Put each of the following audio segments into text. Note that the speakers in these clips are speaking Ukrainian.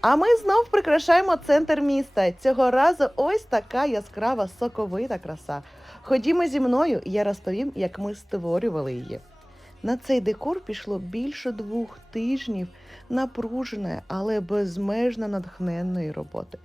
А ми знов прикрашаємо центр міста. Цього разу ось така яскрава соковита краса. Ходімо зі мною, і я розповім, як ми створювали її. На цей декор пішло більше двох тижнів напруженої, але безмежно натхненної роботи.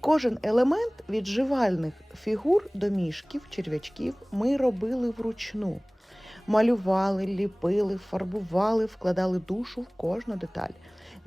Кожен елемент від живальних фігур до мішків, черв'ячків ми робили вручну. Малювали, ліпили, фарбували, вкладали душу в кожну деталь.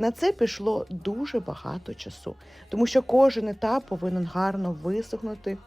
На це пішло дуже багато часу, тому що кожен етап повинен гарно висохнути,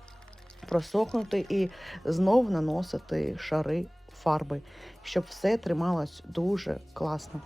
просохнути і знов наносити шари фарби, щоб все трималось дуже класно.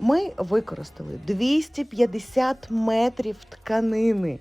Ми використали 250 метрів тканини,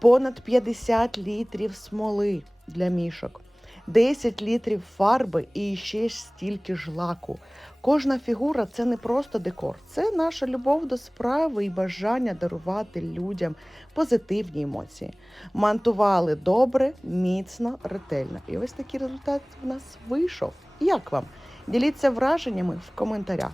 понад 50 літрів смоли для мішок. 10 літрів фарби і ще ж стільки ж лаку. Кожна фігура це не просто декор, це наша любов до справи і бажання дарувати людям позитивні емоції. Монтували добре, міцно, ретельно. І ось такий результат в нас вийшов. Як вам? Діліться враженнями в коментарях.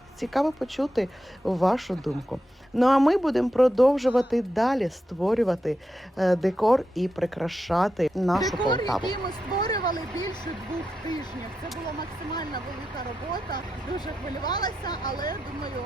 Цікаво почути вашу думку. Ну а ми будемо продовжувати далі створювати е, декор і прикрашати нашу Декор, Полтаву. який ми створювали більше двох тижнів. Це була максимально велика робота. Дуже хвилювалася, але думаю,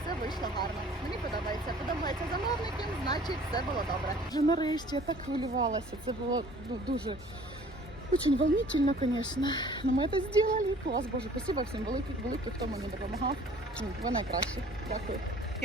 все вийшло гарно. Мені подобається. Подобається замовникам, значить все було добре. Вже нарешті я так хвилювалася. Це було ну, дуже очень волнительно, конечно. Но ми це зробили. Клас, Боже, спасибо всім великих, великих, хто мені допомагав. Ви найкращі. Дякую.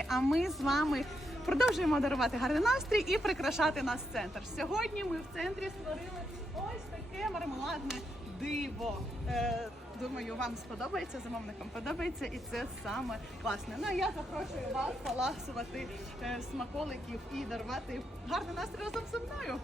А ми з вами продовжуємо дарувати гарний настрій і прикрашати наш центр. Сьогодні ми в центрі створили ось таке мармеладне диво. Е, думаю, вам сподобається, замовникам подобається, і це саме класне. Ну а я запрошую вас поласувати е, смаколиків і дарувати гарний настрій разом зі мною.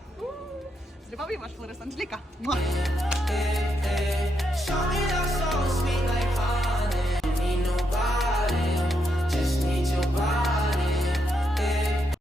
Porywasz, Flores Angelika. No.